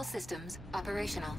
All systems operational.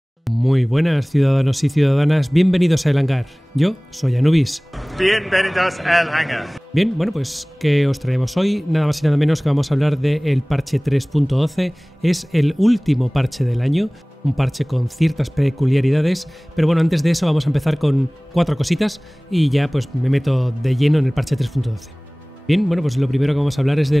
Muy buenas ciudadanos y ciudadanas, bienvenidos a El Hangar. Yo soy Anubis. Bienvenidos al hangar. Bien, bueno, pues ¿qué os traemos hoy? Nada más y nada menos que vamos a hablar del parche 3.12. Es el último parche del año, un parche con ciertas peculiaridades, pero bueno, antes de eso vamos a empezar con cuatro cositas y ya pues me meto de lleno en el parche 3.12. Bien, bueno, pues lo primero que vamos a hablar es de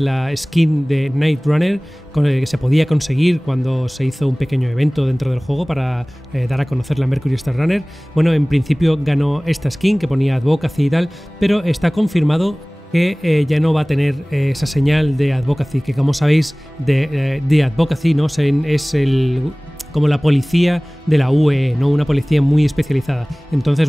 la skin de Night Runner que se podía conseguir cuando se hizo un pequeño evento dentro del juego para eh, dar a conocer la Mercury Star Runner. Bueno, en principio ganó esta skin que ponía Advocacy y tal, pero está confirmado que eh, ya no va a tener eh, esa señal de Advocacy, que como sabéis, de, Advocacy ¿no? es el como la policía de la UE, ¿no? Una policía muy especializada. Entonces,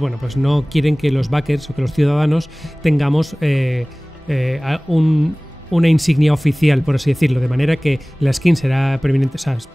bueno, pues no quieren que los backers o que los ciudadanos tengamos una insignia oficial, por así decirlo, de manera que la skin será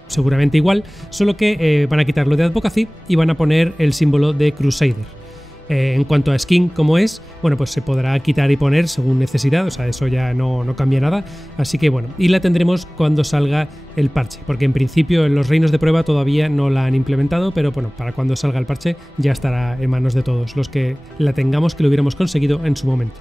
seguramente igual, solo que eh, van a quitarlo de Advocacy y van a poner el símbolo de Crusader. Eh, en cuanto a skin, como es, bueno, pues se podrá quitar y poner según necesidad, o sea, eso ya no, no, cambia nada. Así que bueno, y la tendremos cuando salga el parche, porque en principio en los reinos de prueba todavía no la han implementado, pero bueno, para cuando salga el parche ya estará en manos de todos los que la tengamos, que lo hubiéramos conseguido en su momento.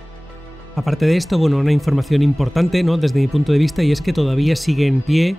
Aparte de esto, bueno, una información importante, ¿no? Desde mi punto de vista, y es que todavía sigue en pie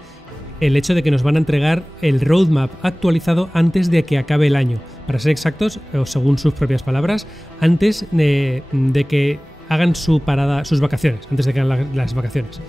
el hecho de que nos van a entregar el roadmap actualizado antes de que acabe el año. Para ser exactos, o según sus propias palabras, antes de, que hagan su parada, sus vacaciones, antes de que hagan las vacaciones.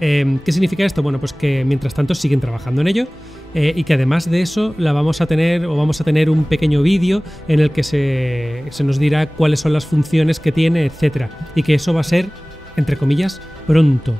Em, ¿Qué significa esto? Bueno, pues que mientras tanto siguen trabajando en ello eh, y que además de eso la vamos a tener o vamos a tener un pequeño vídeo en el que se, se nos dirá cuáles son las funciones que tiene, etcétera. Y que eso va a ser, entre comillas, pronto.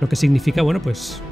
Lo que significa, bueno, pues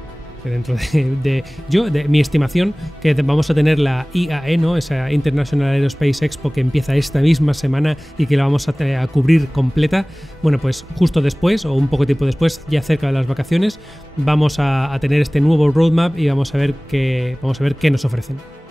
dentro de, yo, de mi estimación, que vamos a tener la IAE, ¿no? Esa International Aerospace Expo que empieza esta misma semana y que la vamos a, cubrir completa. Bueno, pues justo después, o un poco tiempo después, ya cerca de las vacaciones, vamos a, tener este nuevo roadmap y vamos a ver qué, vamos a ver qué nos ofrecen.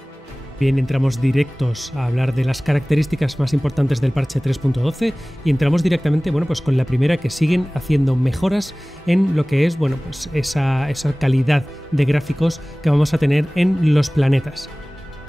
Bien, entramos directos a hablar de las características más importantes del parche 3.12 y entramos directamente, bueno, pues con la primera que siguen haciendo mejoras en lo que es, bueno, pues esa, esa calidad de gráficos que vamos a tener en los planetas.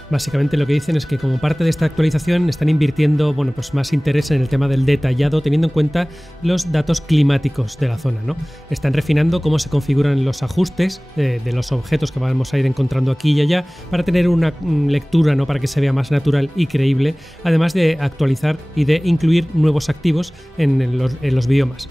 Básicamente lo que dicen es que como parte de esta actualización están invirtiendo bueno, pues más interés en el tema del detallado teniendo en cuenta los datos climáticos de la zona. ¿no? Están refinando cómo se configuran los ajustes de, los objetos que vamos a ir encontrando aquí y allá para tener una lectura ¿no? para que se vea más natural y creíble, además de actualizar y de incluir nuevos activos en los, en los biomas.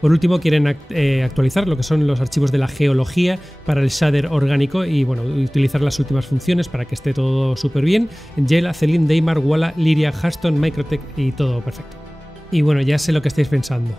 Por último, quieren eh, actualizar lo que son los archivos de la geología para el shader orgánico y bueno, utilizar las últimas funciones para que esté todo súper bien. Yela, Celine, Deimar, Walla, Liria, Haston, Microtech y todo perfecto. Y bueno, ya sé lo que estáis pensando.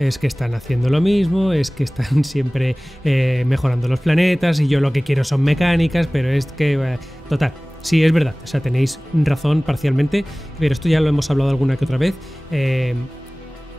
Es que están haciendo lo mismo, es que están siempre eh, mejorando los planetas y yo lo que quiero son mecánicas, pero es que... Eh, total, Sí, es verdad, o sea, tenéis razón parcialmente, pero esto ya lo hemos hablado alguna que otra vez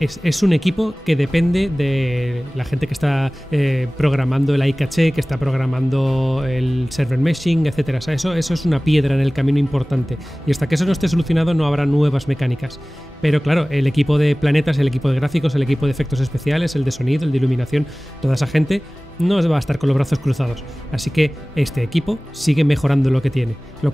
es, un equipo que depende de la gente que está eh, programando el iCache, que está programando el server meshing, etcétera. O sea, eso, eso es una piedra en el camino importante. Y hasta que eso no esté solucionado, no habrá nuevas mecánicas. Pero claro, el equipo de planetas, el equipo de gráficos, el equipo de efectos especiales, el de sonido, el de iluminación, toda esa gente no va a estar con los brazos cruzados. Así que este equipo sigue mejorando lo que tiene, lo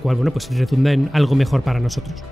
cual, bueno, pues redunda en algo mejor para nosotros.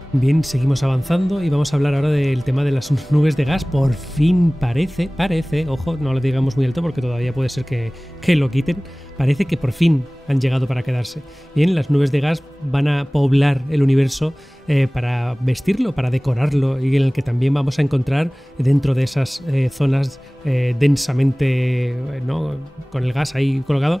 Bien, seguimos avanzando y vamos a hablar ahora del tema de las nubes de gas. Por fin parece, parece, ojo, no lo digamos muy alto porque todavía puede ser que, que lo quiten. Parece que por fin han llegado para quedarse. Bien, las nubes de gas van a poblar el universo eh, para vestirlo, para decorarlo y en el que también vamos a encontrar dentro de esas eh, zonas eh, densamente ¿no? con el gas ahí colgado,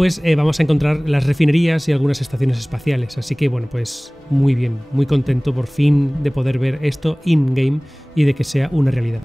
pues vamos a encontrar las refinerías y algunas estaciones espaciales. Así que bueno, pues muy bien, muy contento por fin de poder ver esto in-game y de que sea una realidad.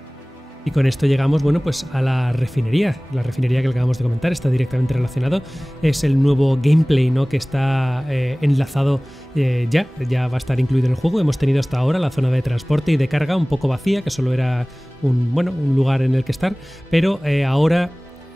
Y con esto llegamos, bueno, pues a la refinería. La refinería que acabamos de comentar está directamente relacionado. Es el nuevo gameplay, ¿no? Que está eh, enlazado eh, ya, ya va a estar incluido en el juego. Hemos tenido hasta ahora la zona de transporte y de carga un poco vacía, que solo era un, bueno, un lugar en el que estar. Pero ahora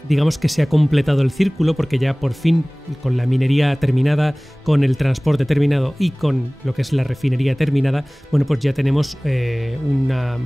digamos que se ha completado el círculo porque ya por fin con la minería terminada, con el transporte terminado y con lo que es la refinería terminada, bueno pues ya tenemos eh, una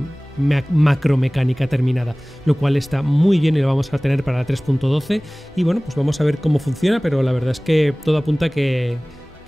macromecánica terminada, lo cual está muy bien y lo vamos a tener para la 3.12 y bueno pues vamos a ver cómo funciona, pero la verdad es que todo apunta que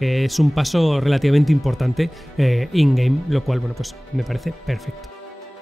es un paso relativamente importante eh, in-game, lo cual, bueno, pues me parece perfecto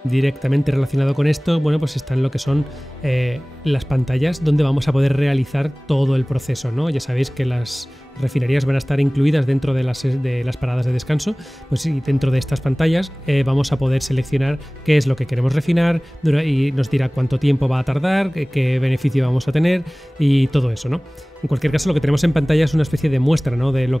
directamente relacionado con esto, bueno, pues están lo que son eh, las pantallas donde vamos a poder realizar todo el proceso, ¿no? Ya sabéis que las refinerías van a estar incluidas dentro de las, de las paradas de descanso, pues sí, dentro de estas pantallas eh, vamos a poder seleccionar qué es lo que queremos refinar y nos dirá cuánto tiempo va a tardar, qué, beneficio vamos a tener y todo eso, ¿no? En cualquier caso, lo que tenemos en pantalla es una especie de muestra ¿no? de lo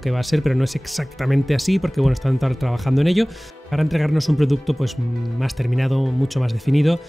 que va a ser, pero no es exactamente así, porque bueno, están trabajando en ello para entregarnos un producto pues, más terminado, mucho más definido.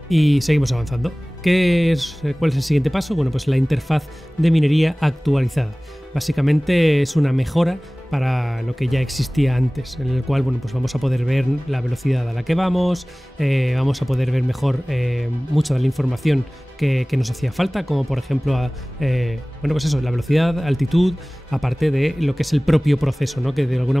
Y seguimos avanzando. ¿Qué es, ¿Cuál es el siguiente paso? Bueno, pues la interfaz de minería actualizada. Básicamente es una mejora para lo que ya existía antes, en el cual bueno, pues vamos a poder ver la velocidad a la que vamos, eh, vamos a poder ver mejor eh, mucha de la información que, nos hacía falta, como por ejemplo eh, bueno, pues eso, la velocidad, altitud, aparte de lo que es el propio proceso, ¿no? que de alguna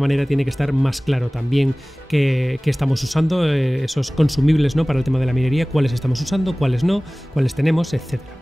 manera tiene que estar más claro también que, estamos usando, esos consumibles ¿no? para el tema de la minería, cuáles estamos usando, cuáles no, cuáles tenemos, etcétera.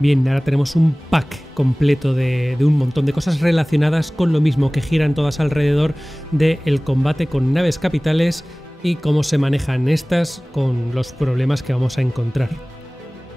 Bien, ahora tenemos un pack completo de, un montón de cosas relacionadas con lo mismo, que giran todas alrededor del combate con naves capitales y cómo se manejan estas con los problemas que vamos a encontrar.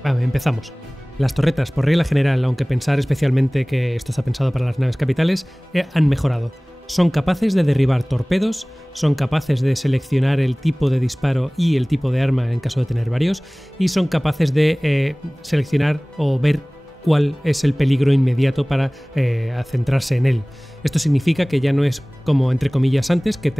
Vale, empezamos. Las torretas, por regla general, aunque pensar especialmente que esto está pensado para las naves capitales, eh, han mejorado. Son capaces de derribar torpedos, son capaces de seleccionar el tipo de disparo y el tipo de arma en caso de tener varios, y son capaces de eh, seleccionar o ver cuál es el peligro inmediato para eh, centrarse en él. Esto significa que ya no es como entre comillas antes, que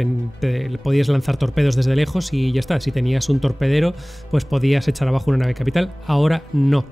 podías lanzar torpedos desde lejos y ya está. Si tenías un torpedero, pues podías echar abajo una nave capital. Ahora no.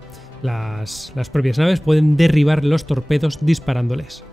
las propias naves pueden derribar los torpedos disparándoles.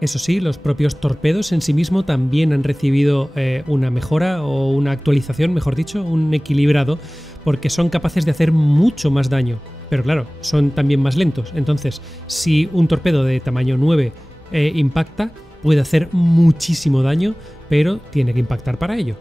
Eso sí, los propios torpedos en sí mismo también han recibido eh, una mejora o una actualización, mejor dicho, un equilibrado, porque son capaces de hacer mucho más daño. Pero claro, son también más lentos. Entonces, si un torpedo de tamaño 9 eh, impacta, puede hacer muchísimo daño, pero tiene que impactar para ello.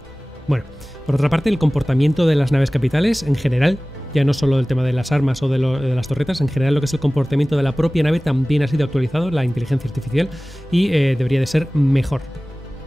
Bueno, por otra parte, el comportamiento de las naves capitales en general ya no solo el tema de las armas o de, las torretas, en general lo que es el comportamiento de la propia nave también ha sido actualizado, la inteligencia artificial, y eh, debería de ser mejor.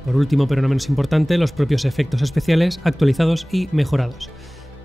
Por último, pero no menos importante, los propios efectos especiales actualizados y mejorados.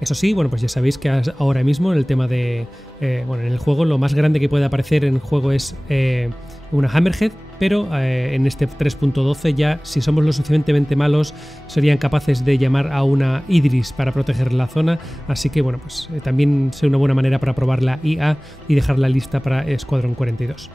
Eso sí, bueno, pues ya sabéis que ahora mismo en el tema de. Eh, bueno, en el juego lo más grande que puede aparecer en el juego es eh, una Hammerhead, pero eh, en este 3.12 ya, si somos lo suficientemente malos, serían capaces de llamar a una Idris para proteger la zona. Así que, bueno, pues también es una buena manera para probar la IA y dejarla lista para Escuadrón 42.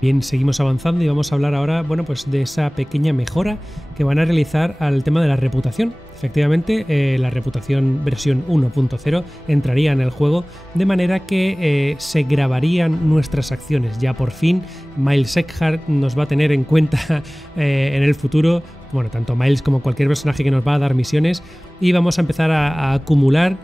Bien, seguimos avanzando y vamos a hablar ahora, bueno, pues de esa pequeña mejora que van a realizar al tema de la reputación. Efectivamente, eh, la reputación versión 1.0 entraría en el juego de manera que eh, se grabarían nuestras acciones. Ya por fin, Miles Eckhart nos va a tener en cuenta eh, en el futuro, bueno, tanto Miles como cualquier personaje que nos va a dar misiones, y vamos a empezar a acumular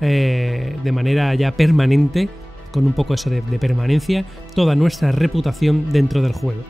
de manera ya permanente con un poco eso de, permanencia, toda nuestra reputación dentro del juego.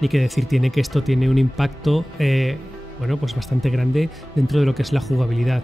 Y que decir tiene que esto tiene un impacto, eh, bueno, pues bastante grande dentro de lo que es la jugabilidad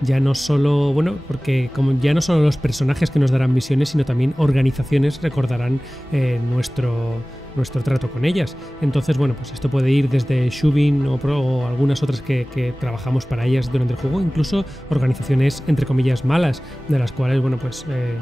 ya no solo, bueno, porque como ya no solo los personajes que nos darán misiones, sino también organizaciones recordarán eh, nuestro, nuestro trato con ellas. Entonces, bueno, pues esto puede ir desde Shubin o, algunas otras que, trabajamos para ellas durante el juego, incluso organizaciones entre comillas malas, de las cuales, bueno, pues eh,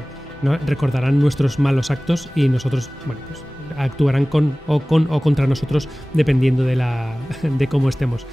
recordarán nuestros malos actos y nosotros, bueno, pues actuarán con o con o contra nosotros dependiendo de la de cómo estemos.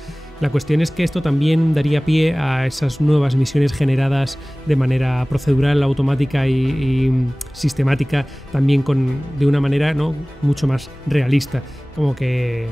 La cuestión es que esto también daría pie a esas nuevas misiones generadas de manera procedural, automática y, sistemática, también con, de una manera ¿no? mucho más realista, como que,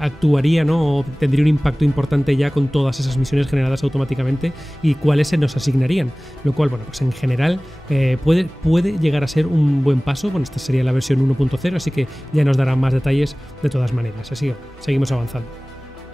actuaría ¿no? o tendría un impacto importante ya con todas esas misiones generadas automáticamente y cuáles se nos asignarían. Lo cual, bueno, pues en general eh, puede, puede llegar a ser un buen paso. Bueno, esta sería la versión 1.0, así que ya nos dará más detalles de todas maneras. Así que seguimos avanzando.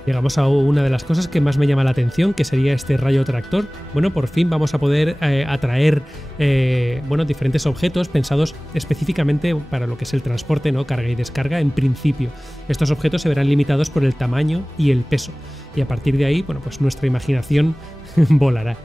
Llegamos a una de las cosas que más me llama la atención, que sería este rayo tractor. Bueno, por fin vamos a poder eh, atraer eh, bueno, diferentes objetos pensados específicamente para lo que es el transporte, ¿no? Carga y descarga en principio. Estos objetos se verán limitados por el tamaño y el peso. Y a partir de ahí, bueno, pues nuestra imaginación volará.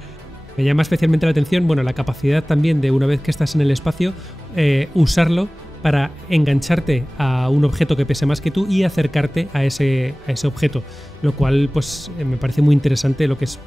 Me llama especialmente la atención, bueno, la capacidad también de una vez que estás en el espacio, eh, usarlo para engancharte a un objeto que pese más que tú y acercarte a ese, a ese objeto, lo cual pues eh, me parece muy interesante lo que es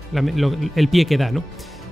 el pie que da, ¿no?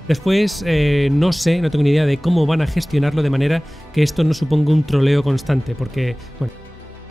Después, eh, no sé, no tengo ni idea de cómo van a gestionarlo de manera que esto no suponga un troleo constante, porque, bueno,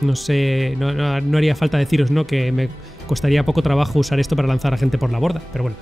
no sé, no, no haría falta deciros, ¿no? Que me costaría poco trabajo usar esto para lanzar a gente por la borda, pero bueno.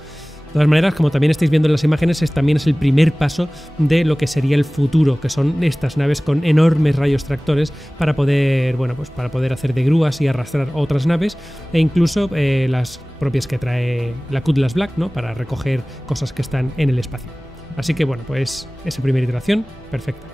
De todas maneras, como también estáis viendo en las imágenes, es, también es el primer paso de lo que sería el futuro, que son estas naves con enormes rayos tractores para poder, bueno, pues para poder hacer de grúas y arrastrar otras naves, e incluso eh, las propias que trae la Cutlass Black, ¿no? Para recoger cosas que están en el espacio. Así que bueno, pues esa primera iteración, perfecta.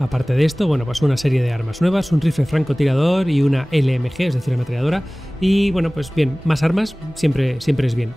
Aparte de esto, bueno, pues una serie de armas nuevas, un rifle francotirador y una LMG, es decir, ametralladora. Y bueno, pues bien, más armas siempre, siempre es bien.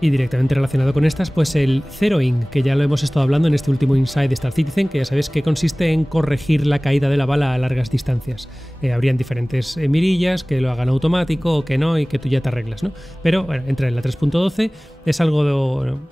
Y directamente relacionado con estas, pues el Zeroing, que ya lo hemos estado hablando en este último Inside de Star Citizen, que ya sabéis que consiste en corregir la caída de la bala a largas distancias. Eh, habrían diferentes eh, mirillas que lo hagan automático o que no y que tú ya te arreglas, ¿no? Pero bueno, entra en la 3.12, es algo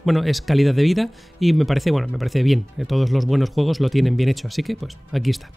bueno, es calidad de vida y me parece, bueno, me parece bien. Eh, todos los buenos juegos lo tienen bien hecho, así que pues aquí está.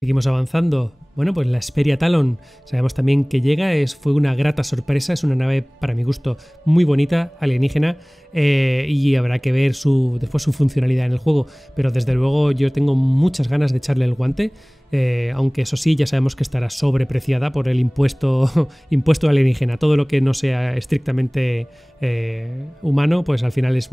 Seguimos avanzando. Bueno, pues la Xperia Talon, sabemos también que llega, es, fue una grata sorpresa, es una nave para mi gusto muy bonita, alienígena, eh, y habrá que ver su, después su funcionalidad en el juego, pero desde luego yo tengo muchas ganas de echarle el guante, eh, aunque eso sí, ya sabemos que estará sobrepreciada por el impuesto, impuesto alienígena, todo lo que no sea estrictamente eh, humano, pues al final es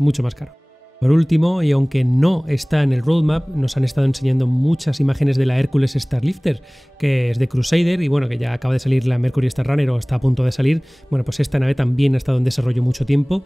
mucho más caro. Por último, y aunque no está en el roadmap, nos han estado enseñando muchas imágenes de la Hércules Starlifter, que es de Crusader y bueno, que ya acaba de salir la Mercury Star Runner o está a punto de salir. Bueno, pues esta nave también ha estado en desarrollo mucho tiempo.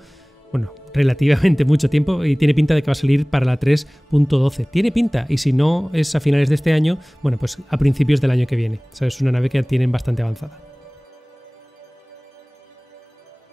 Bueno, relativamente mucho tiempo y tiene pinta de que va a salir para la 3.12. Tiene pinta y si no es a finales de este año, bueno, pues a principios del año que viene. Es una nave que tienen bastante avanzada.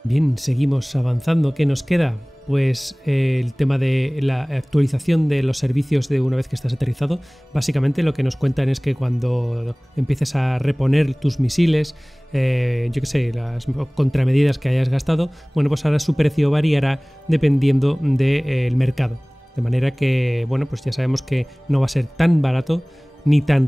Bien, seguimos avanzando. ¿Qué nos queda? Pues eh, el tema de la actualización de los servicios de una vez que estás aterrizado. Básicamente lo que nos cuentan es que cuando empieces a reponer tus misiles, eh, yo qué sé, las contramedidas que hayas gastado, bueno, pues ahora su precio variará dependiendo del mercado. De manera que, bueno, pues ya sabemos que no va a ser tan barato ni tan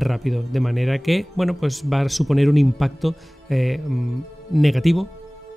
rápido. De manera que, bueno, pues va a suponer un impacto eh, mm, negativo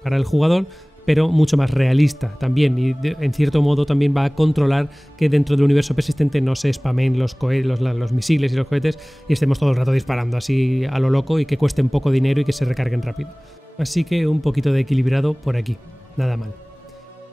para el jugador pero mucho más realista también y en cierto modo también va a controlar que dentro del universo persistente no se spamen los, los, los, misiles y los cohetes y estemos todo el rato disparando así a lo loco y que cuesten poco dinero y que se recarguen rápido. Así que un poquito de equilibrado por aquí, nada mal.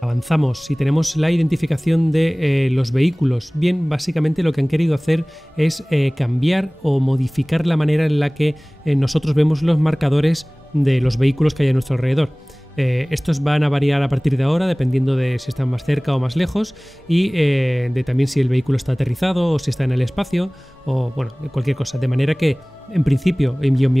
Avanzamos y tenemos la identificación de eh, los vehículos. Bien, básicamente lo que han querido hacer es eh, cambiar o modificar la manera en la que eh, nosotros vemos los marcadores de los vehículos que hay a nuestro alrededor. Eh, estos van a variar a partir de ahora dependiendo de si están más cerca o más lejos y eh, de también si el vehículo está aterrizado o si está en el espacio o bueno, cualquier cosa. De manera que, en principio, en mi,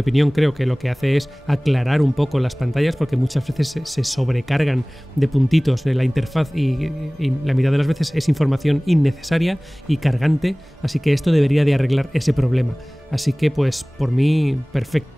opinión, creo que lo que hace es aclarar un poco las pantallas porque muchas veces se, sobrecargan de puntitos de la interfaz y, y la mitad de las veces es información innecesaria y cargante, así que esto debería de arreglar ese problema. Así que pues por mí perfecto.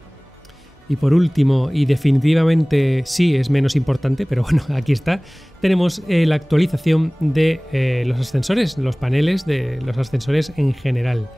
Y por último, y definitivamente sí es menos importante, pero bueno, aquí está, tenemos eh, la actualización de eh, los ascensores, los paneles de los ascensores en general.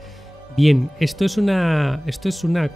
Bien, esto es una. Esto es una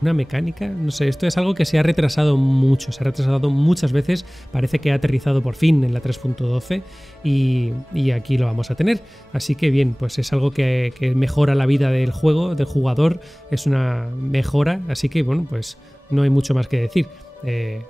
una mecánica, no sé, esto es algo que se ha retrasado mucho, se ha retrasado muchas veces, parece que ha aterrizado por fin en la 3.12 y, aquí lo vamos a tener. Así que bien, pues es algo que, mejora la vida del juego, del jugador, es una mejora, así que bueno, pues no hay mucho más que decir. Eh,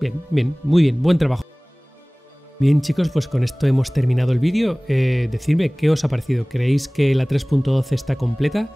bien, bien, muy bien, buen trabajo. Bien chicos, pues con esto hemos terminado el vídeo. Eh, decidme qué os ha parecido. ¿Creéis que la 3.12 está completa?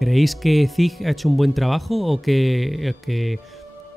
¿Creéis que Zig ha hecho un buen trabajo o que,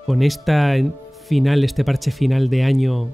con esta final, este parche final de año,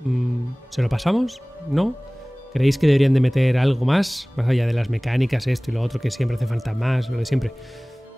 mm, se lo pasamos? ¿No? ¿Creéis que deberían de meter algo más? Más allá de las mecánicas, esto y lo otro, que siempre hace falta más, lo de siempre.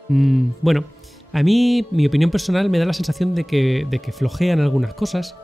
Mm, bueno, A mí, mi opinión personal, me da la sensación de que, flojean algunas cosas.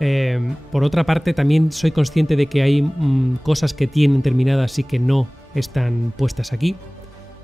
Eh, por otra parte, también soy consciente de que hay mm, cosas que tienen terminadas y que no están puestas aquí.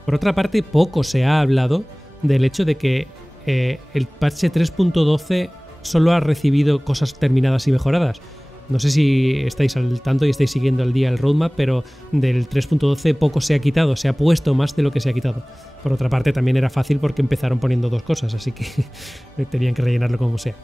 Por otra parte, poco se ha hablado del hecho de que eh, el parche 3.12 solo ha recibido cosas terminadas y mejoradas. No sé si estáis al tanto y estáis siguiendo al día el roadmap, pero del 3.12 poco se ha quitado, se ha puesto más de lo que se ha quitado. Por otra parte, también era fácil porque empezaron poniendo dos cosas, así que tenían que rellenarlo como sea.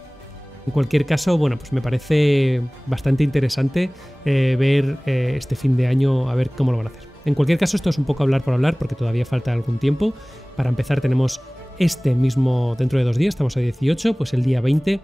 En cualquier caso, bueno, pues me parece bastante interesante eh, ver eh, este fin de año a ver cómo lo van a hacer. En cualquier caso, esto es un poco hablar por hablar porque todavía falta algún tiempo. Para empezar, tenemos este mismo dentro de dos días, estamos a 18, pues el día 20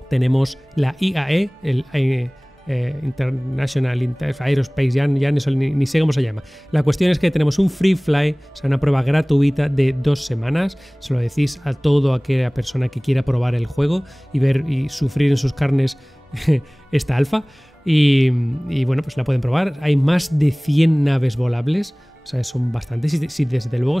tenemos la IAE, el eh, eh, International Aerospace, ya, ni, sé cómo se llama. La cuestión es que tenemos un free fly, o sea, una prueba gratuita de dos semanas. Se lo decís a toda aquella persona que quiera probar el juego y ver y sufrir en sus carnes esta alfa. Y, bueno, pues la pueden probar. Hay más de 100 naves volables. O sea, son bastantes. Si, desde luego,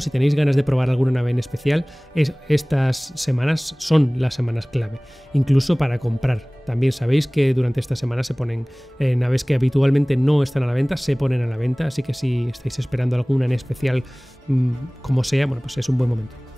si tenéis ganas de probar alguna nave en especial, estas semanas son las semanas clave. Incluso para comprar. También sabéis que durante estas semanas se ponen eh, naves que habitualmente no están a la venta, se ponen a la venta. Así que si estáis esperando alguna en especial, mm, como sea, bueno, pues es un buen momento.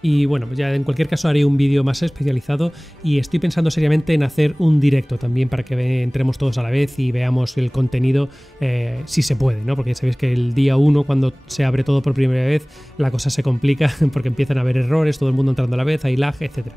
Y bueno, pues ya en cualquier caso haré un vídeo más especializado y estoy pensando seriamente en hacer un directo también para que entremos todos a la vez y veamos el contenido eh, si se puede, ¿no? Porque sabéis que el día 1 cuando se abre todo por primera vez la cosa se complica porque empiezan a haber errores, todo el mundo entrando a la vez, hay lag, etcétera.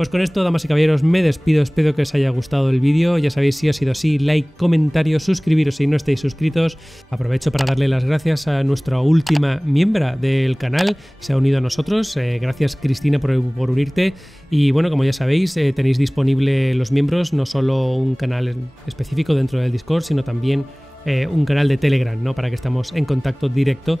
Pues con esto, damas y caballeros, me despido. Espero que os haya gustado el vídeo. Ya sabéis, si ha sido así, like, comentario, suscribiros si no estáis suscritos. Aprovecho para darle las gracias a nuestra última miembro del canal. Se ha unido a nosotros. Eh, gracias, Cristina, por, unirte. Y bueno, como ya sabéis, eh, tenéis disponible los miembros, no solo un canal específico dentro del Discord, sino también eh, un canal de Telegram, ¿no? Para que estamos en contacto directo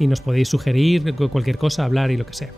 y nos podéis sugerir cualquier cosa, hablar y lo que sea.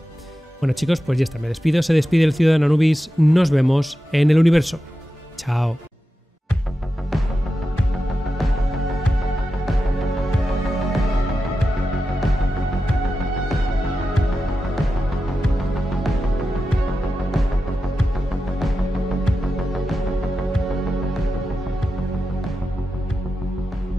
Bueno chicos, pues ya está, me despido, se despide el Ciudadano Anubis, nos vemos en el universo. Chao.